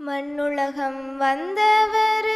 மண்ணுலகம் வந்தவர்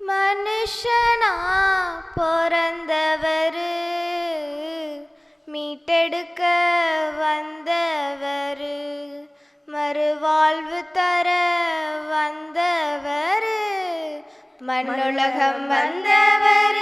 மனுஷனா போற மண்ணுலகம் வந்தவர்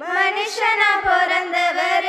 மனுஷனா பிறந்தவர்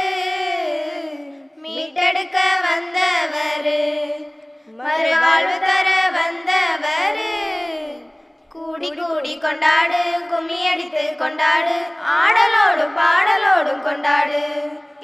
மீட்டெடுக்க வந்தவர் மறுவாழ்வு தர வந்தவர். கூடி கூடி கொண்டாடு கும்மியடித்து கொண்டாடு ஆடலோடும் பாடலோடும் கொண்டாடு.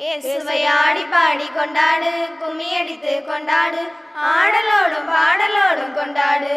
இயேசுவை ஆடி பாடி கொண்டாடு கும்மியடித்து கொண்டாடு ஆடலோடும் பாடலோடும் கொண்டாடு.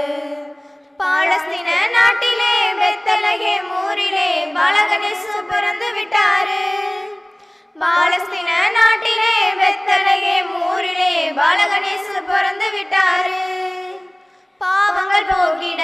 பாலஸ்தீன நாட்டிலே பெத்தலகே ஊரிலே பாலகணேசு பிறந்து விட்டாரு. பாலஸ்தீன நாட்டிலே பெத்தலகே ஊரிலே பாலகணேசு பிறந்து விட்டாரு. பாவங்கள் போக்கிட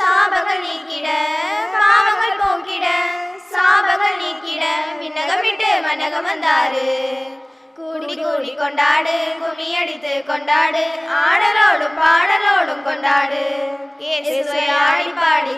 சாபங்கள் நீக்கிட பாவங்கள் போக்கிட சாபங்கள் நீக்கிட விண்ணகம் விட்டு மன்னகம் வந்தாரு. கூடி கூடி கொண்டாடு கும்மி அடித்து கொண்டாடு ஆடலோடும் பாடலோடும் கொண்டாடு. இயேசுவை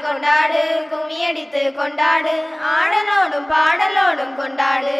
கொண்டாடு கும்மியடித்து கொண்டாடு ஆடலோடும் பாடலோடும் கொண்டாடு.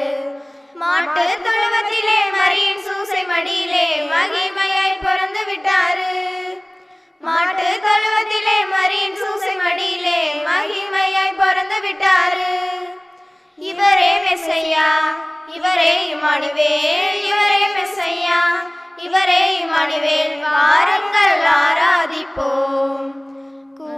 மாட்டு தொழுவத்திலே மரியின் சூசை மடியிலே மகிமையாய் பிறந்து விட்டாரு. மாட்டு தொழுவத்திலே மரியின் சூசை மடியிலே மகிமையாய் பிறந்து விட்டாரு. இவரே மெசையா இவரே இமானுவேல் இவரே மெசையா இவரே இமானுவேல் வாருங்கள்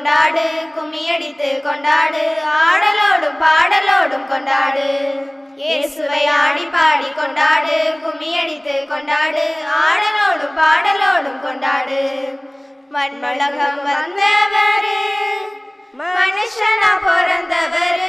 கொண்டாடு கும்மியடித்து கொண்டாடு ஆடலோடும் பாடலோடும் கொண்டாடு. இயேசுவை ஆடி பாடி கொண்டாடு கும்மியடித்து கொண்டாடு ஆடலோடும் பாடலோடும் கொண்டாடு. மண்ணுலகம் வந்தவர் மனுஷனா பிறந்தவர்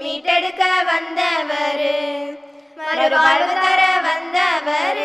மீட்டெடுக்க வந்தவர் மறுவாழ்வு தர வந்தவர்.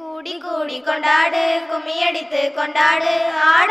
கூடி கூடி கொண்டாடு கும்மியடித்து கொண்டாடு ஆ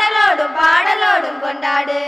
கொண்டாடு.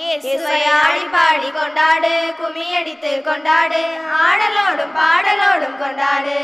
இயேசுவை ஆடி பாடி கொண்டாடு. கும்மி அடித்து கொண்டாடு. ஆடலோடும் பாடலோடும் கொண்டாடு.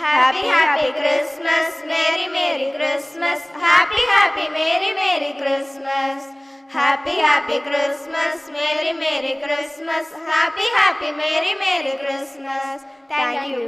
Happy happy Christmas merry merry Christmas happy happy merry merry Christmas happy happy Christmas merry merry Christmas happy happy merry merry Christmas thank you